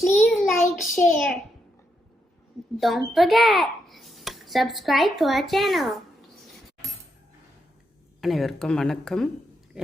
Please like, share. Don't forget, subscribe to our channel. அனைவருக்கும் வணக்கம்.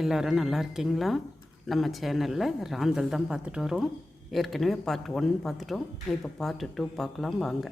எல்லாரும் நல்லா இருக்கீங்களா? நம்ம சேனலில் ராந்தல் தான் பார்த்துட்டு வரோம். ஏற்கனவே பார்ட் ஒன் பார்த்துட்டோம். இப்போ பார்ட் டூ பார்க்கலாம் வாங்க.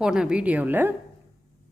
போன வீடியோவில்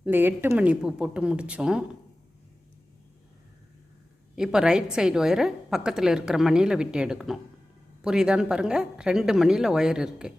இந்த எட்டு மணி பூ போட்டு முடித்தோம் இப்போ ரைட் சைடு ஒயரை பக்கத்தில் இருக்கிற மணியில் விட்டு எடுக்கணும். புரியுதான்னு பாருங்கள் ரெண்டு மணியில் ஒயர் இருக்குது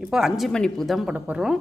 இப்போ அஞ்சு மணி பூ தான் போட போகிறோம்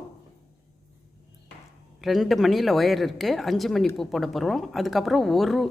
ரெண்டு மணியில் ஒயர் இருக்குது அஞ்சு மணி பூ போட போகிறோம் அதுக்கப்புறம் ஒரு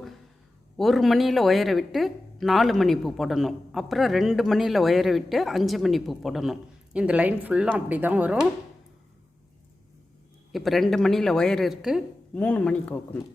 ஒரு மணியில் ஒயரை விட்டு நாலு மணி பூ போடணும். அப்புறம் ரெண்டு மணியில் ஒயரை விட்டு அஞ்சு மணி பூ போடணும். இந்த லைன் ஃபுல்லாக அப்படி தான் வரும். இப்போ ரெண்டு மணியில் ஒயர் இருக்குது மூணு மணி கோக்கணும்.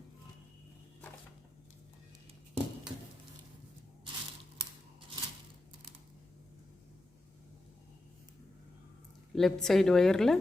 லெஃப்ட் சைடு ஒயரில்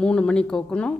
மூணு மணி கோக்கணும்.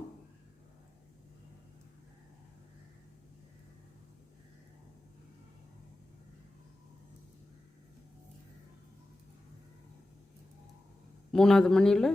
மூணாவது மணியில்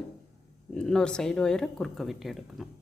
இன்னொரு சைடு ஒயரை குறுக்க விட்டு எடுக்கணும்.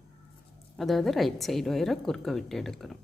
அதாவது ரைட் சைடு ஒயரை குறுக்க விட்டு எடுக்கணும்.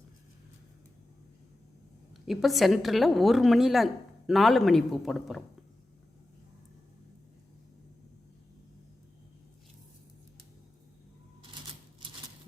இப்போ சென்டரில் ஒரு மணியில் நாலு மணி பூ போட போகிறோம்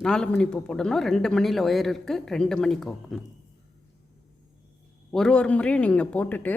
நாலு மணி பூ போடணும் ரெண்டு மணியில் ஒயர் இருக்குது ரெண்டு மணி கோக்கணும். ஒரு ஒரு முறையும் நீங்கள் போட்டுட்டு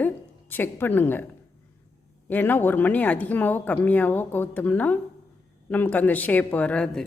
செக் பண்ணுங்கள் ஏன்னா ஒரு மணி அதிகமாகவோ கம்மியாகவோ கோத்தோம்னா நமக்கு அந்த ஷேப் வராது.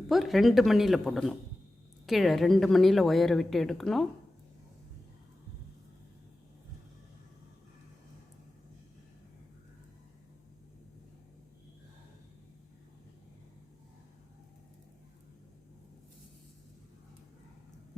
இப்போ ரெண்டு மணியில் போடணும். கீழே ரெண்டு மணியில் ஒயரை விட்டு எடுக்கணும்.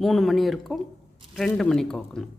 மூணு மணி இருக்கும் ரெண்டு மணி கோக்கணும்.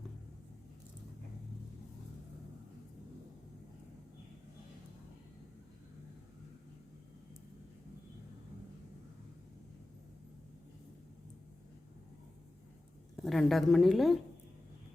ரெண்டாவது மணியில்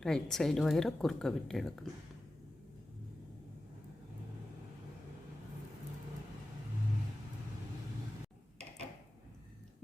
ரைட் சைடு ஒயரை குறுக்க விட்டு எடுக்கணும்.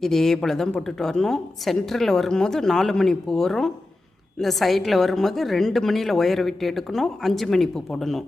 இதே போல் தான் போட்டுட்டு வரணும். சென்டரில் வரும்போது நாலு மணி பூ வரும். இந்த சைடில் வரும்போது ரெண்டு மணியில் ஒயரை விட்டு எடுக்கணும். அஞ்சு மணி பூ போடணும்.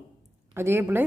அதே போல்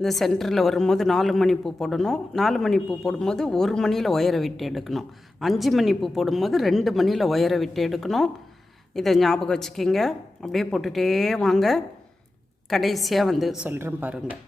இந்த சென்டரில் வரும்போது நாலு மணி பூ போடணும். நாலு மணி பூ போடும்போது ஒரு மணியில் ஒயரை விட்டு எடுக்கணும். அஞ்சு மணி பூ போடும்போது ரெண்டு மணியில் ஒயரை விட்டு எடுக்கணும். இதை ஞாபகம் வச்சுக்கிங்க. அப்படியே போட்டுகிட்டே வாங்க. கடைசியாக வந்து சொல்கிறேன் பாருங்கள்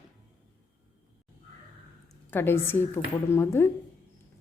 கடைசி பூ போடும்போது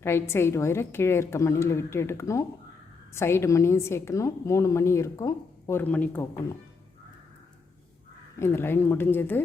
ரைட் சைடு ஒயரை கீழே இருக்க மணியில் விட்டு எடுக்கணும். சைடு மணியும் சேர்க்கணும். மூணு மணி இருக்கும். ஒரு மணி கோக்கணும். இந்த லைன் முடிஞ்சது.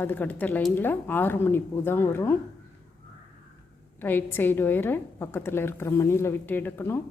அதுக்கு அடுத்த லைனில் ஆறு மணி பூ தான் வரும். ரைட் சைடு ஒயரை பக்கத்தில் இருக்கிற மணியில் விட்டு எடுக்கணும்.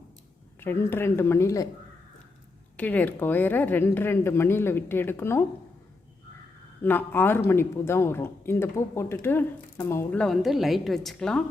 ரெண்டு ரெண்டு மணியில் கீழே இருக்க ஒயரை ரெண்டு ரெண்டு மணியில் விட்டு எடுக்கணும். நான் ஆறு மணி பூ தான் வரும். இந்த பூ போட்டுட்டு நம்ம உள்ளே வந்து லைட் வச்சுக்கலாம்.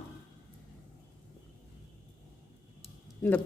இந்த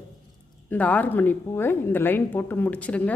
இந்த ஆறு மணி பூவை இந்த லைன் போட்டு முடிச்சிடுங்க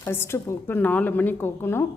ஃபஸ்ட்டு பூக்கு நாலு மணி கோக்கணும்.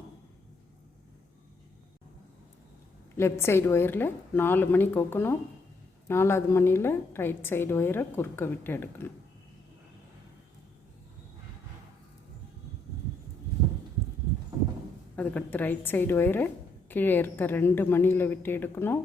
லெஃப்ட் சைடு ஒயரில் நாலு மணி கோக்கணும். நாலாவது மணியில் ரைட் சைடு ஒயரை குறுக்க விட்டு எடுக்கணும். அதுக்கடுத்து ரைட் சைடு ஒயரை கீழே இருக்க ரெண்டு மணியில் விட்டு எடுக்கணும்.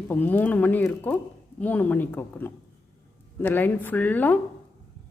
இப்போ மூணு மணி இருக்கும் மூணு மணி கோக்கணும். இந்த லைன் ஃபுல்லாக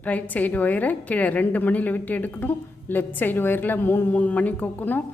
ரைட் சைடு ஒயரை கீழே ரெண்டு மணியில் விட்டு எடுக்கணும். லெஃப்ட் சைடு ஒயரில் மூணு மூணு மணி கோக்கணும்.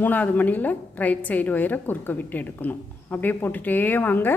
மூணாவது மணியில் ரைட் சைடு ஒயரை குறுக்க விட்டு எடுக்கணும். அப்படியே போட்டுகிட்டே வாங்க.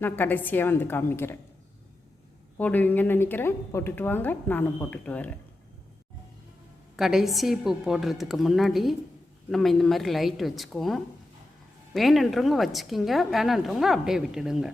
நான் கடைசியாக வந்து காமிக்கிறேன். போடுவீங்கன்னு நினைக்கிறேன். போட்டுட்டு வாங்க. நானும் போட்டுட்டு வரேன். கடைசி பூ போடுறதுக்கு முன்னாடி நம்ம இந்த மாதிரி லைட் வச்சுக்குவோம். வேணுன்றவங்க வச்சுக்கிங்க வேணான்றவங்க அப்படியே விட்டுடுங்க.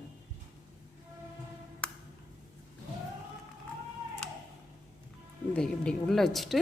இந்த இப்படி உள்ளே வச்சுட்டு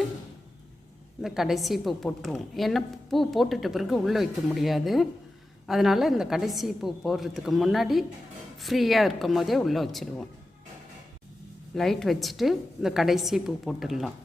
இந்த கடைசி பூ போட்டுருவோம். ஏன்னா பூ போட்டுட்ட பிறகு உள்ளே வைக்க முடியாது. அதனால் இந்த கடைசி பூ போடுறதுக்கு முன்னாடி ஃப்ரீயாக இருக்கும் போதே உள்ளே வச்சுடுவோம் லைட் வச்சுட்டு இந்த கடைசி பூ போட்டுடலாம்.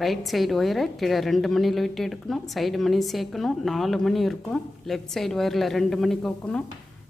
ரைட் சைடு ஒயரை கீழே ரெண்டு மணியில் விட்டு எடுக்கணும். சைடு மணி சேர்க்கணும். நாலு மணி இருக்கும். லெஃப்ட் சைடு ஒயரில் ரெண்டு மணி கோக்கணும்.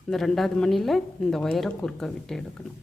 இந்த ரெண்டாவது மணியில் இந்த ஒயரை குறுக்க விட்டு எடுக்கணும்.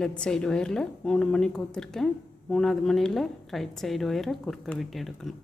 லெஃப்ட் சைடு ஒயரில் மூணு மணி கோத்துருக்கேன். மூணாவது மணியில் ரைட் சைடு ஒயரை குறுக்க விட்டு எடுக்கணும்.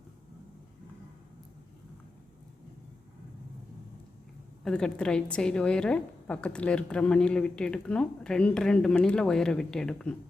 அதுக்கடுத்து ரைட் சைடு ஒயரை பக்கத்தில் இருக்கிற மணியில் விட்டு எடுக்கணும். ரெண்டு ரெண்டு மணியில் ஒயரை விட்டு எடுக்கணும்.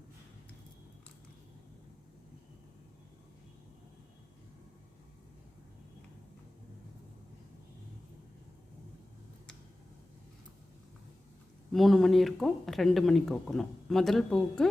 மூணு மணி இருக்கும் ரெண்டு மணி கோக்கணும். முதல் பூவுக்கு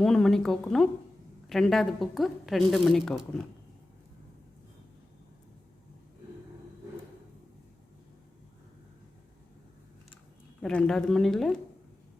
மூணு மணி கோக்கணும் ரெண்டாவது பூக்கு ரெண்டு மணி கோக்கணும். ரெண்டாவது மணியில்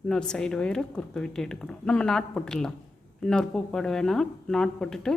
இன்னொரு சைடு ஒயரை குறுக்க விட்டு எடுக்கணும். நம்ம நாட் போட்டுடலாம். இன்னொரு பூ போட வேணாம். நாட் போட்டுட்டு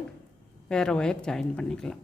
வேறு ஒயர் ஜாயின் பண்ணிக்கலாம்.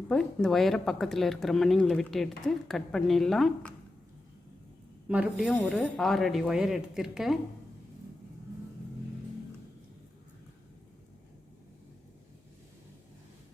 இப்போ இந்த ஒயரை பக்கத்தில் இருக்கிற மணிங்களை விட்டு எடுத்து கட் பண்ணிடலாம். மறுபடியும் ஒரு ஆறு அடி ஒயர் எடுத்திருக்கேன்.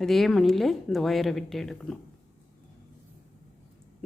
அதே மணிலே இந்த ஒயரை விட்டு எடுக்கணும்.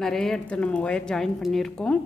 நிறைய இடத்துல நம்ம ஒயர் ஜாயின் பண்ணியிருக்கோம்.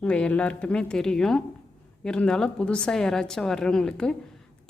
உங்கள் எல்லாருக்குமே தெரியும். இருந்தாலும் புதுசாக யாராச்சும் வர்றவங்களுக்கு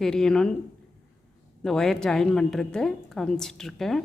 தெரியணும்னு இந்த ஒயர் ஜாயின் பண்ணுறத காமிச்சிட்ருக்கேன்.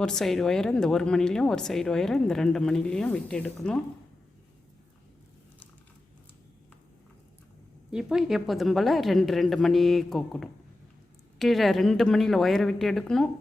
ஒரு சைடு ஒயரை இந்த ஒரு மணிலையும் ஒரு சைடு ஒயரை இந்த ரெண்டு மணிலையும் விட்டு எடுக்கணும். இப்போ எப்போதும் போல் ரெண்டு ரெண்டு மணி கோக்கணும் கீழே ரெண்டு மணியில் ஒயரை விட்டு எடுக்கணும்.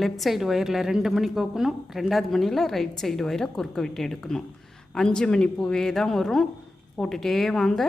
லெஃப்ட் சைடு ஒயரில் ரெண்டு மணி கோக்கணும். ரெண்டாவது மணியில் ரைட் சைடு ஒயரை குறுக்க விட்டு எடுக்கணும். அஞ்சு மணி பூவே தான் வரும். போட்டுகிட்டே வாங்க.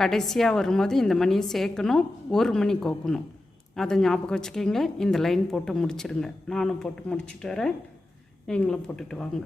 கடைசியாக வரும்போது இந்த மணியை சேர்க்கணும். ஒரு மணி கோக்கணும். அதை ஞாபகம் வச்சுக்கிங்க. இந்த லைன் போட்டு முடிச்சிடுங்க நானும் போட்டு முடிச்சுட்டு வரேன். நீங்களும் போட்டுட்டு வாங்க.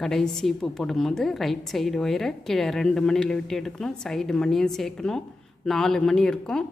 கடைசி பூ போடும்போது ரைட் சைடு ஒயரை கீழே ரெண்டு மணியில் விட்டு எடுக்கணும் சைடு மணியும் சேர்க்கணும் நாலு மணி இருக்கும்.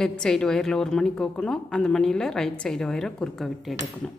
லெஃப்ட் சைடு ஒயரில் ஒரு மணி கோக்கணும் அந்த மணியில் ரைட் சைடு ஒயரை குறுக்க விட்டு எடுக்கணும்.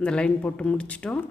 இந்த லைன் போட்டு முடிச்சிட்டோம்.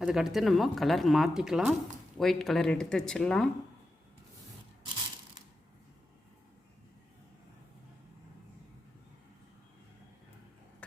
அதுக்கடுத்து நம்ம கலர் மாற்றிக்கலாம் ஒயிட் கலர் எடுத்து வச்சிடலாம்.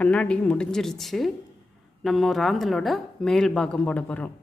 கண்ணாடி முடிஞ்சிருச்சு. நம்ம ராந்தலோட மேல் பாகம் போட போகிறோம்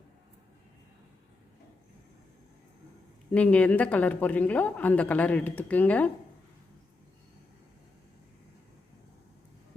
நீங்கள் எந்த கலர் போடுறீங்களோ அந்த கலர் எடுத்துக்குங்க.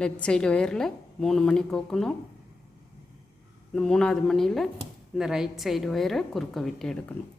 லெஃப்ட் சைடு ஒயரில் மூணு மணி கோக்கணும். இந்த மூணாவது மணியில் இந்த ரைட் சைடு ஒயரை குறுக்க விட்டு எடுக்கணும்.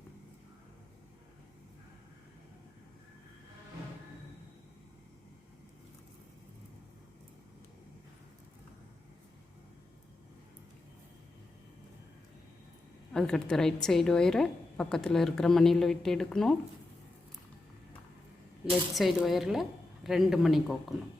அதுக்கடுத்து ரைட் சைடு ஒயரை பக்கத்தில் இருக்கிற மணியில் விட்டு எடுக்கணும். லெஃப்ட் சைடு ஒயரில் ரெண்டு மணி கோக்கணும்.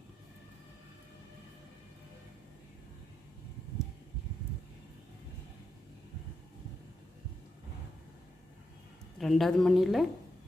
ரெண்டாவது மணியில்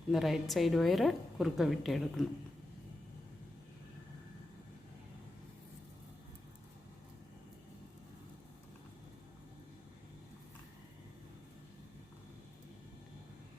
இந்த ரைட் சைடு ஒயரை குறுக்க விட்டு எடுக்கணும்.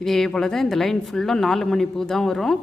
இதே போல் தான் இந்த லைன் ஃபுல்லாக நாலு மணி பூ தான் வரும்.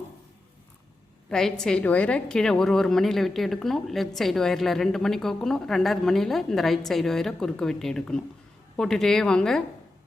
ரைட் சைடு ஒயரை கீழே ஒரு ஒரு மணியில் விட்டு எடுக்கணும். லெஃப்ட் சைடு ஒயரில் ரெண்டு மணி கோக்கணும். ரெண்டாவது மணியில் இந்த ரைட் சைடு ஒயரை குறுக்க விட்டு எடுக்கணும். போட்டுகிட்டே வாங்க.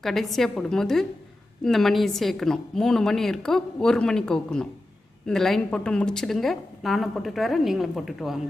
கடைசியாக போடும்போது இந்த மணியை சேர்க்கணும். மூணு மணி இருக்கும் ஒரு மணி கோக்கணும். இந்த லைன் போட்டு முடிச்சிடுங்க. நானும் போட்டுட்டு வரேன். நீங்களும் போட்டுட்டு வாங்க.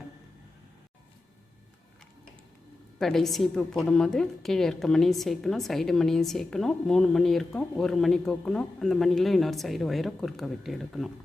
கடைசி பூ போடும்போது கீழே இருக்க மணியும் சேர்க்கணும் சைடு மணியும் சேர்க்கணும் மூணு மணி இருக்கும் ஒரு மணி கோக்கணும் அந்த மணியில் இன்னொரு சைடு ஒயரை குறுக்க விட்டு எடுக்கணும்.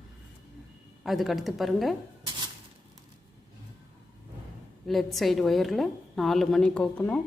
அதுக்கடுத்து பாருங்கள் லெஃப்ட் சைடு ஒயரில் நாலு மணி கோக்கணும்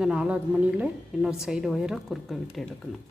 இந்த நாலாவது மணியில் இன்னொரு சைடு ஒயரை குறுக்க விட்டு எடுக்கணும்.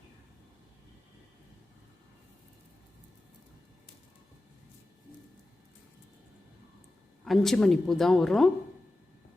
அஞ்சு மணி பூ தான் வரும்.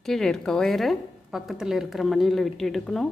கீழே இருக்க ஒயரை பக்கத்தில் இருக்கிற மணியில் விட்டு எடுக்கணும்.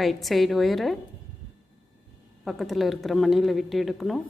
ரைட் சைடு ஒயரை பக்கத்தில் இருக்கிற மணியில் விட்டு எடுக்கணும்.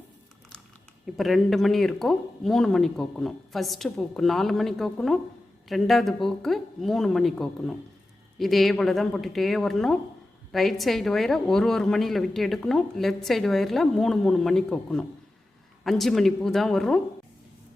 இப்போ ரெண்டு மணி இருக்கும் மூணு மணி கோக்கணும். ஃபஸ்ட்டு பூக்கு நாலு மணி கோக்கணும் ரெண்டாவது பூவுக்கு மூணு மணி கோக்கணும். இதே போல் தான் போட்டுகிட்டே வரணும் ரைட் சைடு ஒயரை ஒரு ஒரு மணியில் விட்டு எடுக்கணும். லெஃப்ட் சைடு ஒயரில் மூணு மூணு மணி கோக்கணும். அஞ்சு மணி பூ தான் வரும்.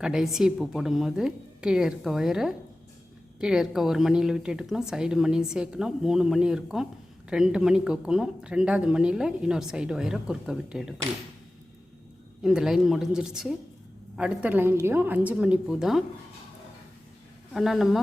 கடைசி பூ போடும்போது கீழே இருக்க ஒயரை கீழே இருக்க ஒரு மணியில் விட்டு எடுக்கணும். சைடு மணி சேர்க்கணும். மூணு மணி இருக்கும். ரெண்டு மணி கோக்கணும். ரெண்டாவது மணியில் இன்னொரு சைடு ஒயரை குறுக்க விட்டு எடுக்கணும். இந்த லைன் முடிஞ்சிருச்சு. அடுத்த லைன்லேயும் அஞ்சு மணி பூ தான். ஆனால் நம்ம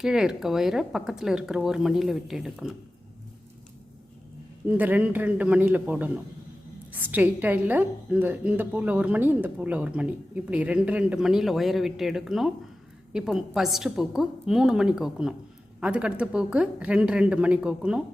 கீழே இருக்க ஒயரை பக்கத்தில் இருக்கிற ஒரு மணியில் விட்டு எடுக்கணும். இந்த ரெண்டு ரெண்டு மணியில் போடணும். ஸ்ட்ரெயிட்டாக இல்லை இந்த இந்த பூவில் ஒரு மணி இந்த பூவில் ஒரு மணி. இப்படி ரெண்டு ரெண்டு மணியில் ஒயரை விட்டு எடுக்கணும். இப்போ ஃபஸ்ட்டு பூக்கு மூணு மணி கோக்கணும். அதுக்கடுத்த பூக்கு ரெண்டு ரெண்டு மணி கோக்கணும்.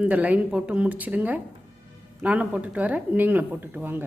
இந்த லைன் போட்டு முடிச்சிடுங்க. நானும் போட்டுட்டு வரேன் நீங்களும் போட்டுட்டு வாங்க.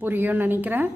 புரியும்னு நினைக்கிறேன்?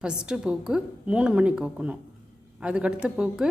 ஃபஸ்ட்டு பூக்கு மூணு மணி கோக்கணும். அதுக்கடுத்த பூக்கு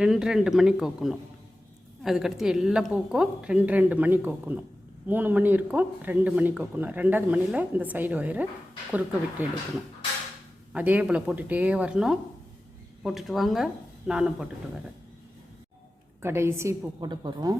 ரெண்டு ரெண்டு மணி கோக்கணும். அதுக்கடுத்து எல்லா பூக்கும் ரெண்டு ரெண்டு மணி கோக்கணும். மூணு மணி இருக்கும் ரெண்டு மணி கோக்கணும். ரெண்டாவது மணியில் இந்த சைடு ஒயரை குறுக்க விட்டு எடுக்கணும். அதே போல் போட்டுகிட்டே வரணும். போட்டுட்டு வாங்க நானும் போட்டுட்டு வரேன். கடைசி பூ போட போகிறோம்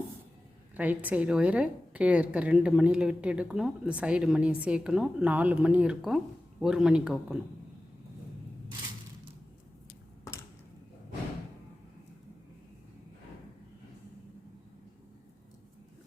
ரைட் சைடு ஒயரு கீழே இருக்க ரெண்டு மணியில் விட்டு எடுக்கணும். இந்த சைடு மணியை சேர்க்கணும். நாலு மணி இருக்கும் ஒரு மணி கோக்கணும்.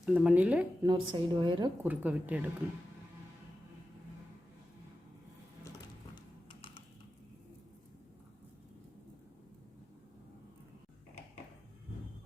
அந்த மணியில் இன்னொரு சைடு ஒயரை குறுக்க விட்டு எடுக்கணும்.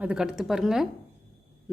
அதுக்கு அடுத்து பாருங்கள்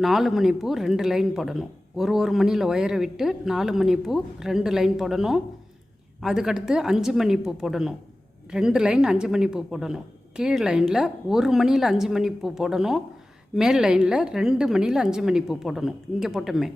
நாலு மணி பூ ரெண்டு லைன் போடணும். ஒரு ஒரு மணியில் ஒயரை விட்டு நாலு மணி பூ ரெண்டு லைன் போடணும். அதுக்கடுத்து அஞ்சு மணி பூ போடணும். ரெண்டு லைன் அஞ்சு மணி பூ போடணும். கீழ் லைனில் ஒரு மணியில் அஞ்சு மணி பூ போடணும். மேல் லைனில் ரெண்டு மணியில் அஞ்சு மணி பூ போடணும். இங்கே போட்டோமே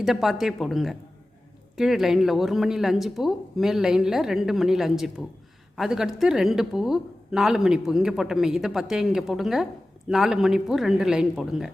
இதை பார்த்தே போடுங்க. கீழ் லைனில் ஒரு மணியில் அஞ்சு பூ மேல் லைனில் ரெண்டு மணியில் அஞ்சு பூ. அதுக்கடுத்து ரெண்டு பூ நாலு மணி பூ. இங்கே போட்டோமே இதை பார்த்தே இங்கே போடுங்க. நாலு மணி பூ ரெண்டு லைன் போடுங்க.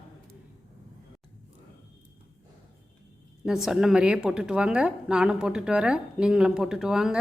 நான் சொன்ன மாதிரியே போட்டுட்டு வாங்க. நானும் போட்டுட்டு வரேன். நீங்களும் போட்டுட்டு வாங்க.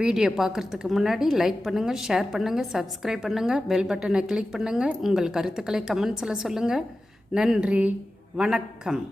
வீடியோ பார்க்குறதுக்கு முன்னாடி லைக் பண்ணுங்கள் ஷேர் பண்ணுங்கள் சப்ஸ்கிரைப் பண்ணுங்கள் பெல் பட்டனை கிளிக் பண்ணுங்கள் உங்கள் கருத்துக்களை கமெண்ட்ஸில் சொல்லுங்கள் நன்றி வணக்கம்.